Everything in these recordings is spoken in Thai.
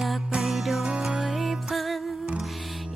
จากไปโดยพัน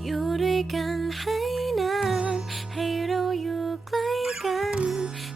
อยู่ด้วยกันให้นาน ให้เราอยู่ใกล้กัน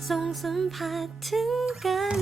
ส่งสัมผัสถึงกัน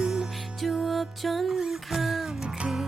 จวบจนข้ามคืน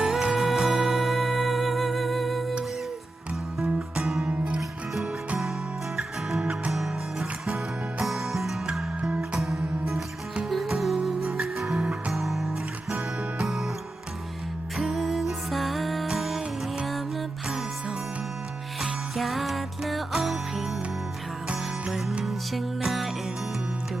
หยาดละอองพิงพราวมันช่างนาเอ็นดู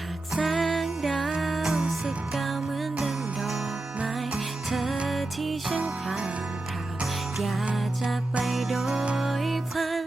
หากแสงดาวสกาเหมือนดังดอกไม้ เธอที่ช่างพรางพราอยาจาไปโดยพัน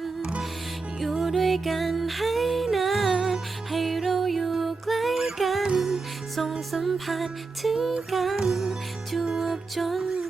อยู่ด้วยกันให้นาน ให้เราอยู่ใกล้กัน ส่งสัมผัสถึงกันจวบจน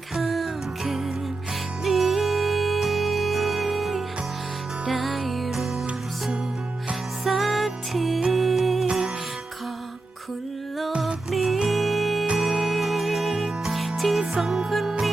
总困。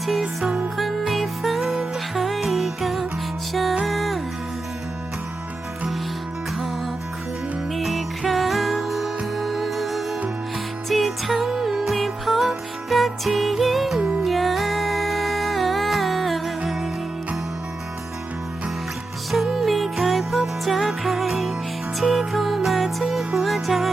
天松开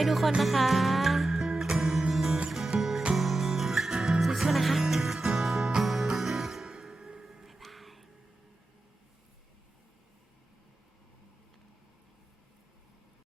ให้ทุกคนนะคะ